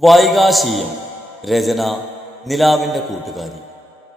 വൈകാശീയം രചന നിലാവിന്റെ കൂട്ടുകാരി.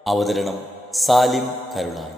അവതരണം സാലിം കരുളായി.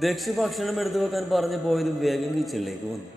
ദക്ഷി ഭക്ഷണം എടുത്തു വെക്കാൻ പറഞ്ഞു പോയതും വേഗം കിച്ചണിലേക്ക് വന്നു.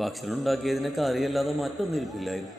ഭക്ഷണം ഉണ്ടാക്കിയതിനെ കറിയല്ലാതെ മറ്റൊന്നും ഇരിപ്പില്ലായിരുന്നു.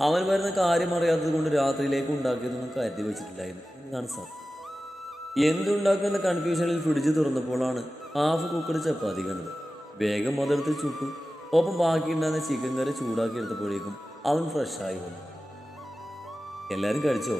അവൻ വരുന്ന കാര്യം അറിയാത്തത് കൊണ്ട് രാത്രിയിലേക്ക് ഉണ്ടാക്കിയതൊന്നും കരുതി വെച്ചിട്ടില്ലായിരുന്നു എന്നാണ് സത്യം. എന്തുണ്ടാക്കുന്ന കൺഫ്യൂഷനിൽ ഫ്രിഡ്ജ് തുറന്നപ്പോഴാണ് ഹാഫ് കുക്കർ ചപ്പാത്തി കണ്ടത്. വേഗം അതെടുത്ത് ചുട്ടു. ഒപ്പം ബാക്കിയുണ്ടായിരുന്ന ചിക്കൻ കറി ചൂടാക്കി എടുത്തപ്പോഴേക്കും അവൻ ഫ്രഷായി വന്നു. എല്ലാവരും കഴിച്ചോ?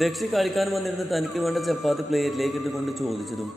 ദക്ഷി കഴിക്കാൻ വന്നിരുന്ന് തനിക്ക് വേണ്ട ചപ്പാത്തി പ്ലേറ്റിലേക്ക് ഇട്ടുകൊണ്ട് ചോദിച്ചതും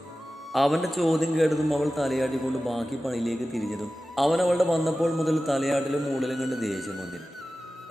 അവന്റെ ചോദ്യം കേട്ടതും അവൾ തലയാട്ടിക്കൊണ്ട് ബാക്കി പണിയിലേക്ക് തിരിഞ്ഞതും അവൻ അവളുടെ വന്നപ്പോൾ മുതൽ തലയാട്ടിലും മൂടലും കണ്ട് ദേഷ്യം വന്നിരുന്നു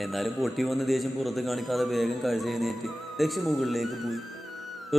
എന്നാലും പൊട്ടി വന്ന ദേഷ്യം പുറത്ത് കാണിക്കാതെ വേഗം കഴിച്ചെഴുന്നേറ്റ് ദക്ഷി മുകളിലേക്ക് പോയി.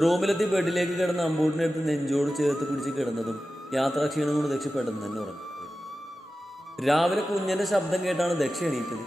റൂമിലെത്തി ബെഡിലേക്ക് കിടന്ന അമ്പൂട്ടിനെടുത്ത് നെഞ്ചോട് ചേർത്ത് പിടിച്ച് കിടന്നതും യാത്രാ ക്ഷീണം കൊണ്ട് ദക്ഷി പെട്ടെന്ന് തന്നെ ഉറങ്ങി. രാവിലെ കുഞ്ഞന്റെ ശബ്ദം കേട്ടാണ് ദക്ഷി എണീറ്റത്.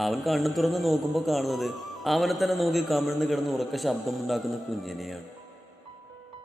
അവൻ കണ്ണു തുറന്ന് നോക്കുമ്പോൾ കാണുന്നത് അവനെ തന്നെ നോക്കി കമിഴ്ന്ന് കിടന്ന് ഉറക്ക ശബ്ദമുണ്ടാക്കുന്ന കുഞ്ഞനെയാണ്.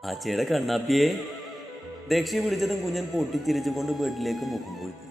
ആച്ചയുടെ കണ്ണാപ്പിയെ ദക്ഷി പിടിച്ചതും കുഞ്ഞൻ പൊട്ടിച്ചിരിച്ചുകൊണ്ട് ബെഡിലേക്ക് മുഖം പൊഴുത്തി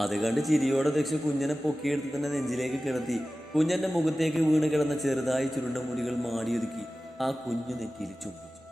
അത് കണ്ട് ചിരിയോടെ ദക്ഷ കുഞ്ഞനെ പൊക്കിയെടുത്ത് തന്നെ നെഞ്ചിലേക്ക് കിടത്തി കുഞ്ഞന്റെ മുഖത്തേക്ക് വീണ് കിടന്ന ചെറുതായി ചുരുണ്ട മുടികൾ മാടിയൊതുക്കി ആ കുഞ്ഞു നെറ്റിയിൽ ചുംബിച്ചു.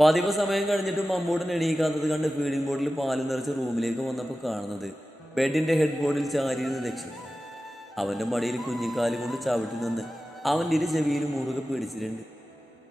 പതിവ് സമയം കഴിഞ്ഞിട്ടും മമ്മൂടൻ എണീക്കാത്തത് കണ്ട് ഫീഡിംഗ് ബോർഡിൽ പാൽ നിറച്ച് റൂമിലേക്ക് വന്നപ്പോൾ കാണുന്നത് ബെഡിന്റെ ഹെഡ് ബോർഡിൽ ചാരിയിരുന്ന ദക്ഷിണ. അവന്റെ മടിയിൽ കുഞ്ഞിക്കാലി കൊണ്ട് ചവിട്ടി നിന്ന് അവന്റെ ഇരു ചെവിയിൽ മുറുകെ പിടിച്ചിട്ടുണ്ട്.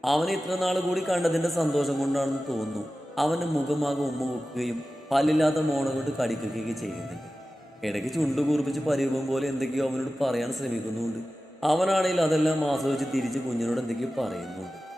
അവനെ ഇത്ര നാൾ കൂടി കണ്ടതിന്റെ സന്തോഷം കൊണ്ടാണെന്ന് തോന്നുന്നു. അവന്റെ മുഖമാകെ ഉമ്മ വെക്കുകയും പല്ലില്ലാത്ത മോണ കൊണ്ട് കടിക്കുകയൊക്കെ ചെയ്യുന്നുണ്ട്. ഇടയ്ക്ക് ചുണ്ടു കൂർപ്പിച്ച് പരിപം പോലെ എന്തൊക്കെയോ അവനോട് പറയാൻ ശ്രമിക്കുന്നുണ്ട്. അവനാണെങ്കിൽ അതെല്ലാം ആസ്വദിച്ച് തിരിച്ച് കുഞ്ഞിനോട് എന്തൊക്കെയോ പറയുന്നുണ്ട്.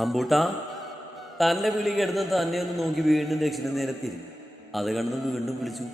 അമ്പൂട്ടാ തന്റെ വിളി കിടന്ന് തന്നെ ഒന്ന് നോക്കി വീണ്ടും ദക്ഷിണ നേരെ തിരിഞ്ഞു. അത് കണ്ടത് വീണ്ടും വിളിച്ചു.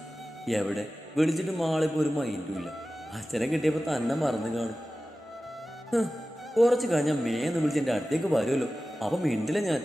എവിടെ? വിളിച്ചിട്ട് മാളിപ്പോ ഒരു മൈൻഡും ഇല്ല. അച്ഛനെ കിട്ടിയപ്പോ തന്നെ മറന്നു കാണും. കുറച്ച് കഴിഞ്ഞാൽ മേന്ന് വിളിച്ച് എന്റെ അടുത്തേക്ക് വരുമല്ലോ. അപ്പൊ മിണ്ടില്ല ഞാൻ.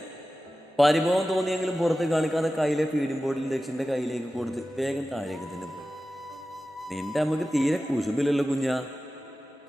പരിഭവം തോന്നിയെങ്കിലും പുറത്ത് കാണിക്കാതെ കയ്യിലെ ഫീഡിംഗ് ബോർഡിൽ ദക്ഷിന്റെ കയ്യിലേക്ക് കൊടുത്ത് വേഗം താഴേക്ക് തന്നെ പോയി. നിന്റെ അമ്മയ്ക്ക് തീരെ കുശുമ്പില്ലല്ലോ കുഞ്ഞാ.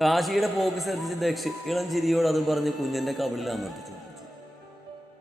കാശിയുടെ പോക്ക് ശ്രദ്ധിച്ച് ദക്ഷി ഇളം ചിരിയോട് അത് പറഞ്ഞ് കുഞ്ഞന്റെ കവിളിൽ അമർത്തിച്ചു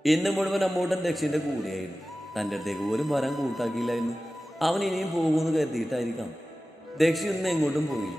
ഇന്ന് മുഴുവൻ അമ്മൂട്ടൻ ദക്ഷിന്റെ കൂടെയായിരുന്നു. തന്റെ അടുത്തേക്ക് പോലും വരാൻ കൂട്ടാക്കിയില്ലായിരുന്നു. അവൻ ഇനിയും പോകുമെന്ന് കരുതിയിട്ടായിരിക്കാം. ദക്ഷി ഇന്ന് എങ്ങോട്ടും പോയില്ല.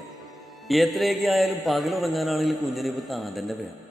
എത്രയൊക്കെ ആയാലും പകലുറങ്ങാനാണെങ്കിൽ കുഞ്ഞിനിപ്പോൾ താതന്റെ പേരാണ്.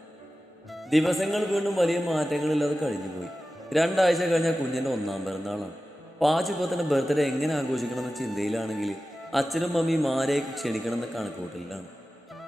ദിവസങ്ങൾ വീണ്ടും വലിയ മാറ്റങ്ങളില്ലാതെ കഴിഞ്ഞു പോയി രണ്ടാഴ്ച കഴിഞ്ഞാൽ കുഞ്ഞിന്റെ ഒന്നാം പിറന്നാളാണ്. പാച്ചുപ്പത്തിന്റെ ബർത്ത്ഡേ എങ്ങനെ ആഘോഷിക്കണം എന്ന ചിന്തയിലാണെങ്കിൽ അച്ഛനും മമ്മിയും ആരെയൊക്കെ ക്ഷണിക്കണമെന്ന കണക്കൂട്ടലിലാണ്.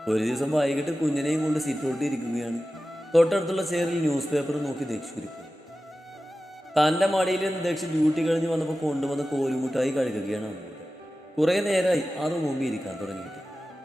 ഒരു ദിവസം വൈകിട്ട് കുഞ്ഞിനെയും കൊണ്ട് സീറ്റോട്ടി ഇരിക്കുകയാണ്. തൊട്ടടുത്തുള്ള ചെയറിൽ ന്യൂസ് പേപ്പർ നോക്കി ദക്ഷിരിക്കും തന്റെ മടിയിൽ നിന്ന് ദക്ഷി ഡ്യൂട്ടി കഴിഞ്ഞ് വന്നപ്പോൾ കൊണ്ടുവന്ന കോലുമുട്ടായി കഴുകുകയാണ് അമ്മൂട്ട കുറേ നേരമായി അത് മുമ്പ് ഇരിക്കാൻ തുടങ്ങിയിട്ട്.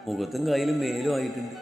മുഖത്തും കയ്യിലും മേലും ആയിട്ടുണ്ട്.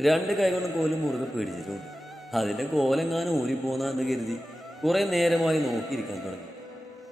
രണ്ട് കൈകളും കോലും മുറുകെ പേടിച്ചിട്ടുണ്ട്. അതിന്റെ കോലെങ്ങാനും ഊരിപ്പോന്നാന്ന് കരുതി കുറേ നേരമായി നോക്കിയിരിക്കാൻ തുടങ്ങി.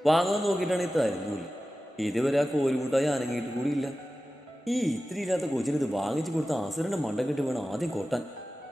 വാങ്ങാൻ നോക്കിയിട്ടാണെങ്കിൽ തരുന്നില്ല ഇതുവരെ ആ കോലുമുട്ടായി അനങ്ങിയിട്ട് കൂടിയില്ല ഈ ഇത്തിരി ഇല്ലാത്ത കൊച്ചിന് ഇത് വാങ്ങിച്ചു കൊടുത്ത ആസുരന്റെ മണ്ടം കെട്ട് വേണം ആദ്യം കൊട്ടാൻ.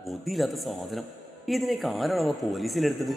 ബുദ്ധിയില്ലാത്ത സാധനം. ഇതിനെ ആരാണ് പോലീസിലെടുത്തത്.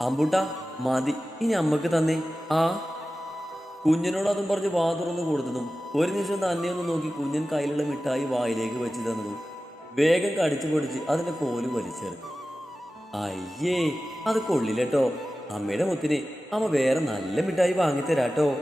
അമ്പുട്ട മതി. ഇനി അമ്മയ്ക്ക് തന്നെ. ആ കുഞ്ഞിനോട് അതും പറഞ്ഞ് വാ തുറന്ന് കൊടുത്തതും ഒരു നിമിഷം തന്നെ ഒന്ന് നോക്കി കുഞ്ഞൻ കയ്യിലുള്ള മിഠായി വായിലേക്ക് വെച്ച് തന്നതും വേഗം കടിച്ചു പൊടിച്ച് അതിന്റെ കോൽ വലിച്ചെറുത്തു അയ്യേ അത് കൊള്ളില്ലട്ടോ. അമ്മയുടെ മുത്തിന് അമ്മ വേറെ നല്ല മിഠായി വാങ്ങിത്തരാട്ടോ.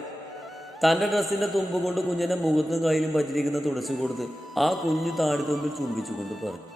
തന്റെ ഡ്രസ്സിന്റെ തുമ്പ് കൊണ്ട് കുഞ്ഞിന്റെ മുഖത്തും കയ്യിലും പറ്റിരിക്കുന്ന തുടച്ചു കൊടുത്ത് ആ കുഞ്ഞു താടിത്തുമ്പിൽ ചുംബിച്ചുകൊണ്ട് പറഞ്ഞു.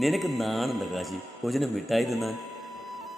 നിനക്ക് നാണുണ്ട് കാശി? കൊച്ചിനെ മിഠായി തിന്നാൻ?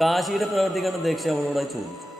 കാശിയുടെ പ്രവർത്തി കണ്ട ദക്ഷ അവളോടായി ചോദിച്ചു.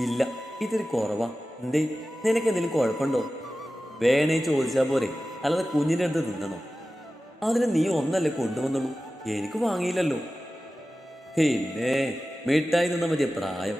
ഇല്ല ഇത്തിരി കുറവാ. എന്തേ? നിനക്ക് എന്തെങ്കിലും കുഴപ്പമുണ്ടോ? വേണേ ചോദിച്ചാൽ പോരെ. അല്ലാതെ കുഞ്ഞിന്റെ അടുത്ത് തിന്നണോ? അതിന് നീ ഒന്നല്ലേ കൊണ്ടുവന്നുള്ളൂ എനിക്ക് വാങ്ങിയില്ലല്ലോ. പിന്നെ മിഠായി തിന്നാൻ പറ്റിയ പ്രായം.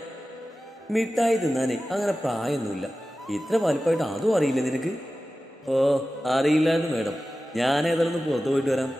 മിഠായി തിന്നാനേ അങ്ങനെ പ്രായമൊന്നുമില്ല. ഇത്ര വലുപ്പമായിട്ട് അതും അറിയില്ല നിനക്ക്? ഓ അറിയില്ലായിരുന്നു മേഡം. ഞാൻ ഏതായാലും പുറത്തു പോയിട്ട് വരാം.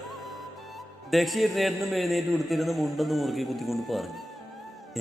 ദക്ഷിണേട്ടനും എഴുന്നേറ്റ് കൊടുത്തിരുന്ന മുണ്ടൊന്ന് മുറുക്കി കുത്തിക്കൊണ്ട് പറഞ്ഞു.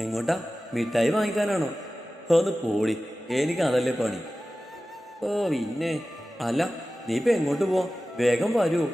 എങ്ങോട്ടാ? മിഠായി വാങ്ങിക്കാനാണോ? ഒന്ന് പോടി. എനിക്ക് അതല്ലേ പണി? ഓ പിന്നെ. അല്ല നീ ഇപ്പൊ എങ്ങോട്ട് പോവാ? വേഗം വരൂ.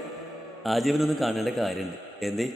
ആ ജീവനൊന്ന് കാണേണ്ട കാര്യമുണ്ട് എന്തേ?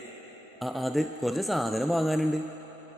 അത് കുറച്ച് സാധനം വാങ്ങാനുണ്ട്.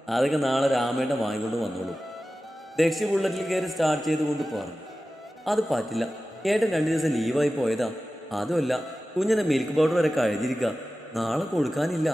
അതൊക്കെ നാളെ രാമേട്ടൻ വാങ്ങിക്കൊണ്ട് വന്നോളൂ. ദക്ഷി ബുള്ളറ്റിൽ കയറി സ്റ്റാർട്ട് ചെയ്തുകൊണ്ട് പറഞ്ഞു അത് പറ്റില്ല. ഏട്ടൻ രണ്ട് ദിവസം ലീവായി പോയതാ. അതുമല്ല കുഞ്ഞിനെ മിൽക്ക് പൗഡർ വരെ കഴിഞ്ഞിരിക്കുക നാളെ കൊടുക്കാനില്ല.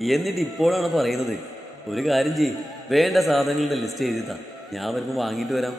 എന്നിട്ട് ഇപ്പോഴാണ് പറയുന്നത്. ഒരു കാര്യം ചെയ്യ്. വേണ്ട സാധനങ്ങളുടെ ലിസ്റ്റ് എഴുതിത്താ. ഞാൻ വരുമ്പോൾ വാങ്ങിയിട്ട് വരാം.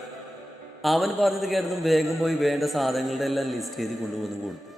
അവൻ പറഞ്ഞത് കേട്ടതും വേഗം പോയി വേണ്ട സാധനങ്ങളുടെ എല്ലാം ലിസ്റ്റ് ചെയ്ത് കൊണ്ടുവന്നു കൊടുത്തു.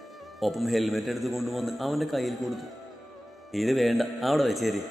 ഒപ്പം ഹെൽമെറ്റ് എടുത്ത് കൊണ്ടുവന്ന് അവന്റെ കയ്യിൽ കൊടുത്തു. ഇത് വേണ്ട അവിടെ വെച്ചേരി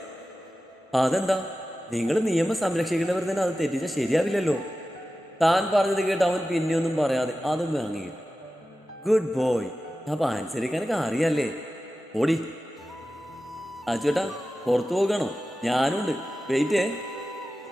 അതെന്താ? നിങ്ങൾ നിയമം സംരക്ഷിക്കേണ്ടവർ തന്നെ അത് തെറ്റിച്ചാൽ ശരിയാവില്ലല്ലോ. താൻ പറഞ്ഞത് കേട്ട് അവൻ പിന്നെയൊന്നും പറയാതെ അതും വാങ്ങി. ഗുഡ് ബോയ് അപ്പൊ അനുസരിക്കാനൊക്കെ അറിയാല്ലേ? ഓടി. അച്ചുവേട്ടാ പുറത്തു പോകണോ? ഞാനുണ്ട്. വെയിറ്റേ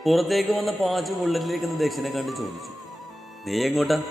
പുറത്തേക്ക് വന്ന പാച്ചു ബുള്ളറ്റിലിരിക്കുന്ന ദക്ഷിണെ കണ്ട് ചോദിച്ചു. നീ എങ്ങോട്ടാ?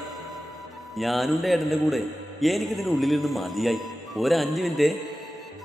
ഞാനുണ്ട് ഏട്ടന്റെ കൂടെ. എനിക്കിതിന്റെ ഉള്ളിലിരുന്ന് മതിയായി. ഒരു അഞ്ച് മിനിറ്റ്.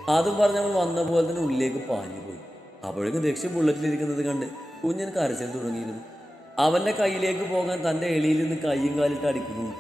അതും പറഞ്ഞ് നമ്മൾ വന്ന പോലെ തന്നെ ഉള്ളിലേക്ക് പാഞ്ഞു പോയി. അപ്പോഴേക്കും ദക്ഷി ബുള്ളറ്റിലിരിക്കുന്നത് കണ്ട് കുഞ്ഞൻ കരച്ചിൽ തുടങ്ങിയിരുന്നു. അവന്റെ കയ്യിലേക്ക് പോകാൻ തന്റെ എളിയിൽ നിന്ന് കൈയും കാലിട്ട് അടിക്കുന്നു.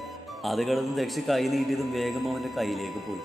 അത് കിടന്ന് ദക്ഷി കൈ നീട്ടിയതും വേഗം അവന്റെ കയ്യിലേക്ക് പോയി.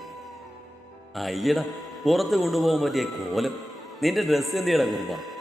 അയ്യടാ പുറത്ത് കൊണ്ടുപോകാൻ പറ്റിയ കോലം. നിന്റെ ഡ്രസ്സ് എന്തിയടാ കുറുമ്പ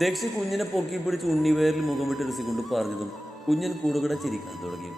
ദക്ഷി കുഞ്ഞിനെ പൊക്കി പിടിച്ച് ഉണ്ണിവേരിൽ മുഖമിട്ട് കൊണ്ട് പറഞ്ഞതും കുഞ്ഞൻ കൂടുകൂടെ ചിരിക്കാൻ തുടങ്ങി.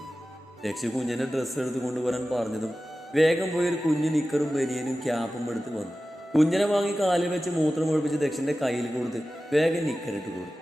ദക്ഷി കുഞ്ഞിനെ ഡ്രസ്സ് എടുത്ത് കൊണ്ടുവരാൻ പറഞ്ഞതും വേഗം പോയി ഒരു കുഞ്ഞു നിക്കറും ബനിയനും ക്യാപ്പും എടുത്ത് വന്നു. കുഞ്ഞിനെ വാങ്ങി കാലിൽ വെച്ച് മൂത്രം ഒഴിപ്പിച്ച് ദക്ഷിന്റെ കയ്യിൽ കൊടുത്ത് വേഗം നിക്കറിട്ട് കൊടുത്തു.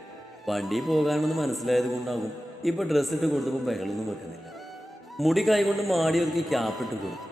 വണ്ടി പോകാനെന്ന് മനസ്സിലായത് കൊണ്ടാകും ഇപ്പൊ ഡ്രസ്സ് ഇട്ട് കൊടുത്തപ്പോൾ ബഹളൊന്നും വെക്കുന്നില്ല. മുടി കൈകൊണ്ട് മാടി ഒതുക്കി ക്യാപ്പ് ഇട്ട് കൊടുത്തു.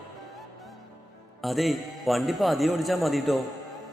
അതെ വണ്ടി പതിയെ ഓടിച്ചാൽ മതി കേട്ടോ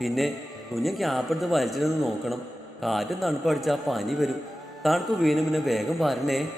പിന്നെ കുഞ്ഞൻ ക്യാപ്പെടുത്ത് വലിച്ചിരുന്ന് നോക്കണം. കാറ്റും തണുപ്പ് അടിച്ചാൽ പനി വരും. തണുപ്പ് വീണ് പിന്നെ വേഗം വരണേ.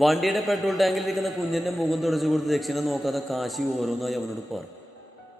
വണ്ടിയുടെ പെട്രോൾ ടാങ്കിൽ ഇരിക്കുന്ന കുഞ്ഞിന്റെ മുഖം തുടച്ചു കൊടുത്ത് ദക്ഷിണ നോക്കാതെ കാശി ഓരോന്നായി അവനോട് പറഞ്ഞു.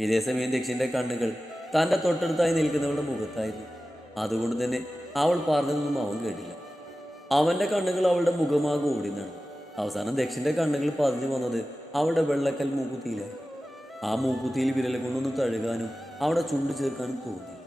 ഇതേ സമയം ദക്ഷിന്റെ കണ്ണുകൾ തന്റെ തൊട്ടടുത്തായി നിൽക്കുന്നവളുടെ മുഖത്തായിരുന്നു. അതുകൊണ്ട് തന്നെ അവൾ പറഞ്ഞതൊന്നും അവൻ കേട്ടില്ല. അവന്റെ കണ്ണുകൾ അവളുടെ മുഖമാകെ ഓടിനാണ് അവസാനം ദക്ഷിന്റെ കണ്ണുകൾ പതിഞ്ഞു വന്നത് അവളുടെ വെള്ളക്കൽ മൂക്കുത്തിയിലായി. ആ മൂക്കുത്തിയിൽ വിരൽ കൊണ്ടൊന്ന് തഴുകാനും അവിടെ ചുണ്ടു ചേർക്കാനും തോന്നി.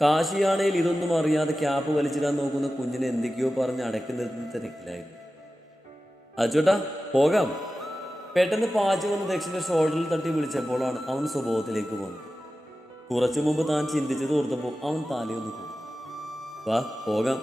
കാശിയാണേൽ ഇതൊന്നും അറിയാതെ ക്യാപ്പ് വലിച്ചിടാൻ നോക്കുന്ന കുഞ്ഞിനെ എന്തൊക്കെയോ പറഞ്ഞ് അടക്കി നിർത്തുന്ന തിരക്കിലായിരുന്നു. അച്ചോട്ടാ പോകാം. പെട്ടെന്ന് പാച്ചു വന്ന് ദക്ഷിന്റെ ഷോൾഡറിൽ തട്ടി വിളിച്ചപ്പോഴാണ് അവൻ സ്വഭാവത്തിലേക്ക് വന്നത്. കുറച്ചു മുമ്പ് താൻ ചിന്തിച്ചത് ഓർത്തപ്പോൾ അവൻ തലയൊന്ന് കൊടുത്തു വാ പോകാം.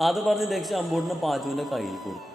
അത് പറഞ്ഞ് ദക്ഷ അമ്പൂട്ടിനെ പാച്ചുവിന്റെ കയ്യിൽ കൊടുത്തു.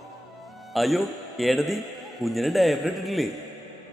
അയ്യോ ഏടതി കുഞ്ഞിനെ ഡയപ്പർ ഇട്ടിട്ടില്ലേ?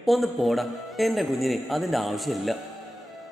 ഒന്ന് പോടാ എന്റെ കുഞ്ഞിനെ അതിന്റെ ആവശ്യമില്ല.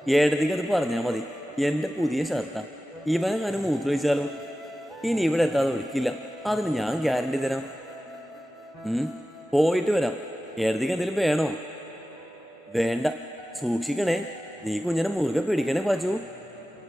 ഏടതിക്ക് അത് പറഞ്ഞാൽ മതി. എന്റെ പുതിയ ഷർട്ടാ. ഇവനെ മൂത്രമൊഴിച്ചാലോ ഇനി ഇവിടെ എത്താതെ ഒഴിക്കില്ല അതിന് ഞാൻ ഗ്യാരണ്ടി തരാം. പോയിട്ട് വരാം. എഴുതിക്ക് എന്തെങ്കിലും വേണോ? വേണ്ട. സൂക്ഷിക്കണേ. നീ കുഞ്ഞിനെ മുറുകെ പിടിക്കണേ പാച്ചു.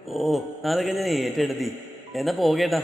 ഓ അതൊക്കെ ഞാൻ ഏറ്റെടുത്തി. എന്നാ പോകേട്ടാ.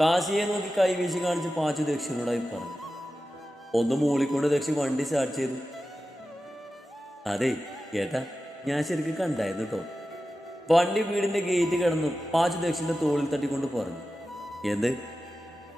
കാശിയെ നോക്കി കൈ വീശി കാണിച്ച് പാച്ചു ദക്ഷിണോടായി പറഞ്ഞു. ഒന്ന് മൂളിക്കൊണ്ട് ദക്ഷി വണ്ടി സ്റ്റാർട്ട് ചെയ്തു. അതെ ഏട്ടാ ഞാൻ ശരിക്കും കണ്ടായിരുന്നു കേട്ടോ വണ്ടി വീടിന്റെ ഗേറ്റ് കിടന്നു പാച്ചു ദക്ഷിന്റെ തോളിൽ തട്ടിക്കൊണ്ട് പറഞ്ഞു. എന്ത്?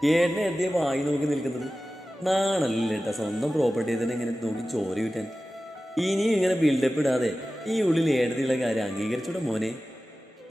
ഏട്ടനെ എന്തേ വായി നോക്കി നിൽക്കുന്നത്? നാണല്ലേ ഏട്ടാ സ്വന്തം പ്രോപ്പർട്ടി തന്നെ ഇങ്ങനെ നോക്കി ചോര വിട്ടാൻ ഇനിയും ഇങ്ങനെ ബിൽഡപ്പ് ഇടാതെ ഈ ഉള്ളിൽ ഏടത്തിയുള്ള കാര്യം അംഗീകരിച്ചൂടെ മോനെ?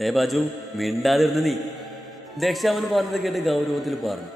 ഏ ബാജു മിണ്ടാതിരുന്ന നീ. ദക്ഷ അവൻ പറഞ്ഞത് കേട്ട് ഗൗരവത്തിൽ പറഞ്ഞു.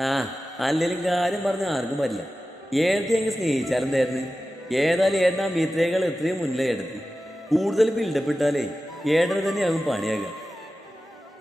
ആ അല്ലെങ്കിലും കാര്യം പറഞ്ഞ ആർക്കും പറ്റില്ല. ഏടത്തി അങ്ങ് സ്നേഹിച്ചാലെന്തായിരുന്നു? ഏതായാലും ഏട്ടൻ മിത്രേകൾ എത്രയും മുന്നിലേ എടുത്തി കൂടുതൽ ബിൽഡപ്പ് ഇട്ടാലേ ഏടനെ തന്നെയാകും പണിയാകുക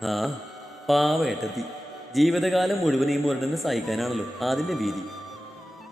ആ പാവ ഏട്ടത്തി ജീവിതകാലം മുഴുവൻ ഈ മുരടനെ സഹിക്കാനാണല്ലോ അതിന്റെ ഭീതി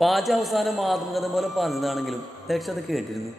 പാച അവസാനം ആത്മകഥ പോലെ പറഞ്ഞതാണെങ്കിലും അത് കേട്ടിരുന്നു.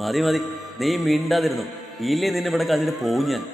മതി മതി. നീ മിണ്ടാതിരുന്നു. ഇല്ലേ നിന്നെ ഇവിടെ കളഞ്ഞിട്ട് പോകും ഞാൻ.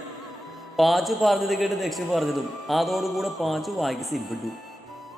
പാച്ചു പറഞ്ഞത് കേട്ട് ദക്ഷ പറഞ്ഞതും അതോടുകൂടെ പാച്ചു വായിക്ക് സിപ്പിട്ടു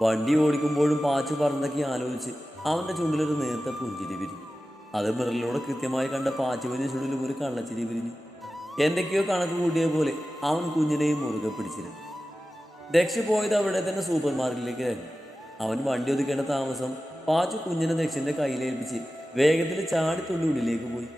വണ്ടി ഓടിക്കുമ്പോഴും പാച്ചു പറഞ്ഞതൊക്കെ ആലോചിച്ച് അവന്റെ ചുണ്ടിലൊരു നേരത്തെ പുഞ്ചിരി വിരിഞ്ഞു. അത് മിറലിലൂടെ കൃത്യമായി കണ്ട പാച്ചുവിന്റെ ചുണ്ടിലും ഒരു കള്ളച്ചിരി വിരിഞ്ഞു. എന്തൊക്കെയോ കണക്ക് കൂട്ടിയ പോലെ അവൻ കുഞ്ഞിനെയും മുറുകെ പിടിച്ചിരുന്നു. ദക്ഷ പോയത് അവിടെ തന്നെ സൂപ്പർ മാർക്കറ്റിലേക്കായിരുന്നു അവൻ വണ്ടി ഒതുക്കേണ്ട താമസം പാച്ചു കുഞ്ഞിനെ ദക്ഷിന്റെ കയ്യിലേൽപ്പിച്ച് വേഗത്തിൽ ചാടിത്തുള്ളി ഉള്ളിലേക്ക് പോയി.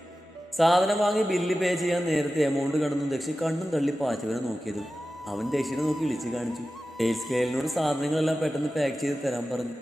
സാധനം വാങ്ങി ബില്ല് പേ ചെയ്യാൻ നേരത്തെ എമൗണ്ട് കടന്നു ദക്ഷി കണ്ണും തള്ളി പാച്ചവനെ നോക്കിയതും അവൻ ദക്ഷിനെ നോക്കി ഇളിച്ച് കാണിച്ചു. സെയിൽസ് സ്കെയിലിനോട് സാധനങ്ങളെല്ലാം പെട്ടെന്ന് പാക്ക് ചെയ്ത് തരാൻ പറഞ്ഞു.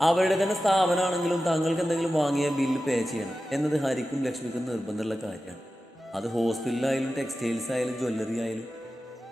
അവരുടെ തന്നെ സ്ഥാപനമാണെങ്കിലും തങ്ങൾക്ക് എന്തെങ്കിലും വാങ്ങിയാൽ ബില്ല് പേ ചെയ്യണം എന്നത് ഹരിക്കും ലക്ഷ്മിക്കും നിർബന്ധമുള്ള കാര്യമാണ്. അത് ഹോസ്പിറ്റലായാലും ടെക്സ്റ്റൈൽസ് ആയാലും ജ്വല്ലറി ആയാലും.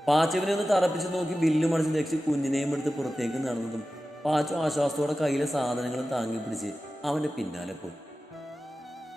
പാച്ചവിനെ ഒന്ന് തറപ്പിച്ച് നോക്കി ബില്ല് മടിച്ച് ദക്ഷി കുഞ്ഞിനെയും എടുത്ത് പുറത്തേക്ക് നടന്നതും പാച്ചു ആശ്വാസത്തോടെ കയ്യിലെ സാധനങ്ങളും താങ്ങി പിടിച്ച് അവന്റെ പിന്നാലെ പോയി.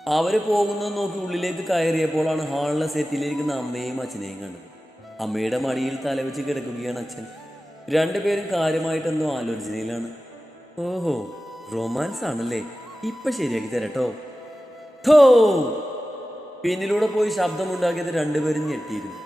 അവർ പോകുന്നത് നോക്കി ഉള്ളിലേക്ക് കയറിയപ്പോഴാണ് ഹാളിലെ സെറ്റിലിരിക്കുന്ന അമ്മയും അച്ഛനെയും കണ്ടത്. അമ്മയുടെ മടിയിൽ തലവെച്ച് കിടക്കുകയാണ് അച്ഛൻ. രണ്ടുപേരും കാര്യമായിട്ടെന്തോ ആലോചനയിലാണ് ഓഹോ റൊമാൻസ് ആണല്ലേ? ഇപ്പൊ ശരിയാക്കി തരട്ടോ. ഥോ പിന്നിലൂടെ പോയി ശബ്ദമുണ്ടാക്കിയത് രണ്ടുപേരും ഞെട്ടിയിരുന്നു.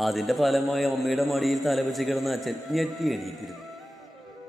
അതിന്റെ ഫലമായി അമ്മയുടെ മടിയിൽ തലവെച്ച് കിടന്ന അച്ഛൻ ഞെട്ടി എണീറ്റിരുന്നു.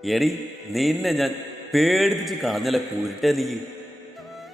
എടി നിന്നെ ഞാൻ പേടിപ്പിച്ച് കളഞ്ഞല്ല കൂരിട്ട നീ?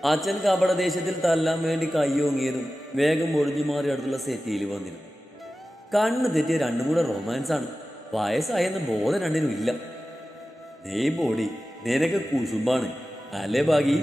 അച്ഛൻ കപടദേശത്തിൽ തല്ലാൻ വേണ്ടി കയ്യോങ്ങിയതും വേഗം ഒഴിഞ്ഞു മാറി അടുത്തുള്ള സെറ്റിയിൽ വന്നിരുന്നു. കണ്ണ് തെറ്റിയ രണ്ടും കൂടെ റൊമാൻസ് ആണ്. വയസ്സായെന്ന ബോധം രണ്ടിനും ഇല്ല. നീ ബോഡി നിനക്ക് കുശുമ്പാണ്. അല്ലേ ബാഗി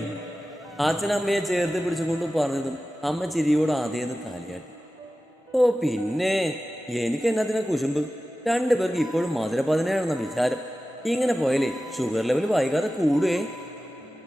അച്ഛനമ്മയെ ചേർത്ത് പിടിച്ചുകൊണ്ട് പറഞ്ഞതും അമ്മ ചിരിയോട് ആദ്യം താലിയാട്ടി. ഓ പിന്നെ. എനിക്ക് അതിനെ കുശുമ്പ്? രണ്ടു പേർക്ക് ഇപ്പോഴും മധുരപതിനാണെന്ന വിചാരം. ഇങ്ങനെ പോയാലേ ഷുഗർ ലെവൽ വൈകാതെ കൂടുവേ?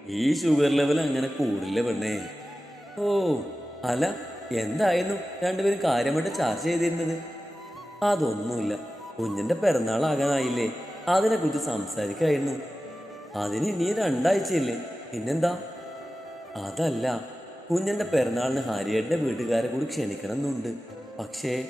ഈ ഷുഗർ ലെവൽ അങ്ങനെ കൂടില്ല പെണ്ണേ. ഓ അല്ല. എന്തായിരുന്നു രണ്ടുപേരും കാര്യമായിട്ട് ചർച്ച ചെയ്തിരുന്നത്? അതൊന്നുമില്ല. കുഞ്ഞിന്റെ പിറന്നാളാകാനായില്ലേ അതിനെക്കുറിച്ച് സംസാരിക്കായിരുന്നു. അതിന് ഇനി രണ്ടാഴ്ചയില്ലേ. പിന്നെന്താ? അതല്ല. കുഞ്ഞിന്റെ പിറന്നാളിന് ഹാരിയേട്ടന്റെ വീട്ടുകാരെ കൂടി ക്ഷണിക്കണം എന്നുണ്ട് പക്ഷേ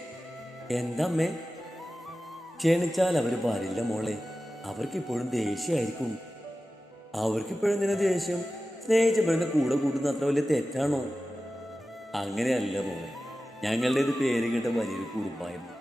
എന്താമ്മേ? ക്ഷണിച്ചാൽ അവർ വരില്ല മോളെ. അവർക്കിപ്പോഴും ദേഷ്യമായിരിക്കും. അവർക്കിപ്പോഴും എന്തിനാ ദേഷ്യം? സ്നേഹിച്ച പെണ്ണിന്റെ കൂടെ കൂട്ടുന്ന അത്ര വലിയ തെറ്റാണോ? അങ്ങനെയല്ല മോളെ. ഞങ്ങളുടെ ഇത് പേര് കേട്ട വലിയൊരു കുടുംബമായിരുന്നു.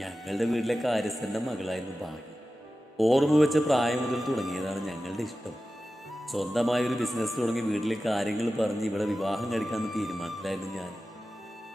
ഞങ്ങളുടെ വീട്ടിലെ കാര്യസ്ഥന്റെ മകളായിരുന്നു ഭാഗ്യം. ഓർമ്മ വെച്ച പ്രായം മുതൽ തുടങ്ങിയതാണ് ഞങ്ങളുടെ ഇഷ്ടം. സ്വന്തമായ ഒരു ബിസിനസ് തുടങ്ങി വീട്ടിലെ കാര്യങ്ങൾ പറഞ്ഞ് ഇവിടെ വിവാഹം കഴിക്കാമെന്ന് തീരുമാനത്തിലായിരുന്നു ഞാൻ.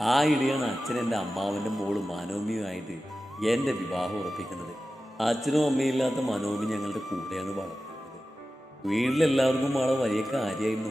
ആ ഇടിയാണ് അച്ഛൻ എന്റെ അമ്മാവന്റെ മോളും മനോമിയുമായിട്ട് എന്റെ വിവാഹം ഉറപ്പിക്കുന്നത്. അച്ഛനും അമ്മയില്ലാത്ത മനോമി ഞങ്ങളുടെ കൂടെയാണ് വളർത്തുന്നത്. വീട്ടിലെല്ലാവർക്കും അവളെ വലിയ കാര്യമായിരുന്നു.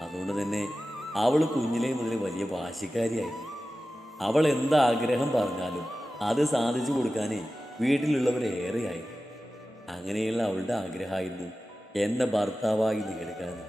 അതുകൊണ്ട് തന്നെ അവൾ കുഞ്ഞിലേ മുതൽ വലിയ വാശിക്കാരിയായിരുന്നു. അവൾ എന്താഗ്രഹം പറഞ്ഞാലും അത് സാധിച്ചു കൊടുക്കാനേ വീട്ടിലുള്ളവരേറെയായിരുന്നു. അങ്ങനെയുള്ള അവളുടെ ആഗ്രഹമായിരുന്നു എന്നെ ഭർത്താവായി നേടുകയെന്ന്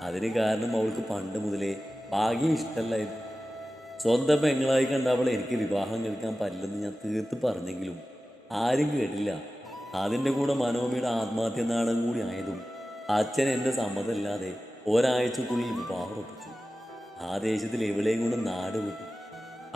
അതിന് കാരണം അവൾക്ക് പണ്ട് മുതലേ ഭാഗ്യം ഇഷ്ടമല്ലായിരുന്നു. സ്വന്തം പെങ്ങളായി കണ്ട അവൾ എനിക്ക് വിവാഹം കഴിക്കാൻ പറ്റില്ലെന്ന് ഞാൻ തീർത്ത് പറഞ്ഞെങ്കിലും ആരും കേട്ടില്ല. അതിന്റെ കൂടെ മനോമിയുടെ ആത്മഹത്യ നാടകം കൂടി ആയതും അച്ഛൻ എന്റെ സമ്മതമില്ലാതെ ഒരാഴ്ചക്കുള്ളിൽ വിവാഹം ഒപ്പിച്ചു ആ ദേശത്തിൽ എവിടെയും കൊണ്ട് നാട് വിട്ടു.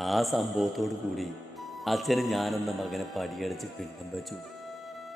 ആ സംഭവത്തോടു കൂടി അച്ഛന് ഞാനെന്ന മകനെ പടിയടച്ച് പിണ്ടം വെച്ചു.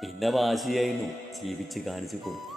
പിന്നെ വാശിയായിരുന്നു. ജീവിച്ച് കാണിച്ചു കൊടുത്തു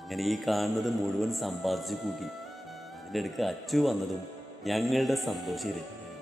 അങ്ങനെ ഈ കാണുന്നത് മുഴുവൻ സമ്പാദിച്ചു കൂട്ടി. അതിന്റെ അടുക്ക് അച്ചു വന്നതും ഞങ്ങളുടെ സന്തോഷം ഇരട്ടിയായി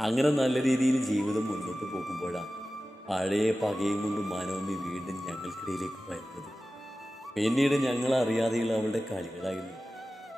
അങ്ങനെ നല്ല രീതിയിൽ ജീവിതം മുന്നോട്ട് പോകുമ്പോഴാണ് പഴയ പകയും കൊണ്ട് മനോമി വീണ്ടും ഞങ്ങൾക്കിടയിലേക്ക് വരുന്നത്. പിന്നീട് ഞങ്ങൾ അറിയാതെയുള്ള അവളുടെ കളികളായിരുന്നു.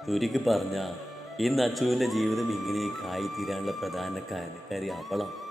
ചുരുക്കി പറഞ്ഞ ഇന്ന് അച്ചുവിന്റെ ജീവിതം ഇങ്ങനെയൊക്കെ ആയിത്തീരാനുള്ള പ്രധാന കാരണക്കാരി അവളാണ്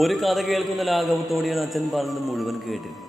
ഒരു കഥ കേൾക്കുന്ന ലാഘവത്തോടെയാണ് അച്ഛൻ പറഞ്ഞത് മുഴുവൻ കേട്ടിരുന്നത്.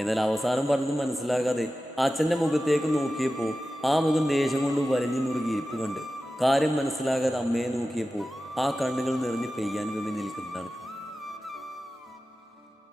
എന്നാൽ അവസാനം പറഞ്ഞത് മനസ്സിലാകാതെ അച്ഛന്റെ മുഖത്തേക്ക് നോക്കിയപ്പോൾ ആ മുഖം ദേഷ്യം കൊണ്ട് വലിഞ്ഞു മുറുകി ഇരിപ്പ് കണ്ട്. കാര്യം മനസ്സിലാകാതെ അമ്മയെ നോക്കിയപ്പോൾ ആ കണ്ണുകൾ നിറഞ്ഞ് പെയ്യാൻ വേണ്ടി നിൽക്കുന്നതാണ്.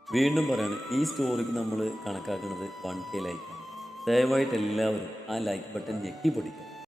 വീണ്ടും പറയാണ് ഈ സ്റ്റോറിക്ക് നമ്മൾ കണക്കാക്കുന്നത് വൺ കെ ലൈക്കാണ് ദയവായിട്ട് എല്ലാവരും ആ ലൈക്ക് ബട്ടൺ ഞെക്കി പൊടിക്കും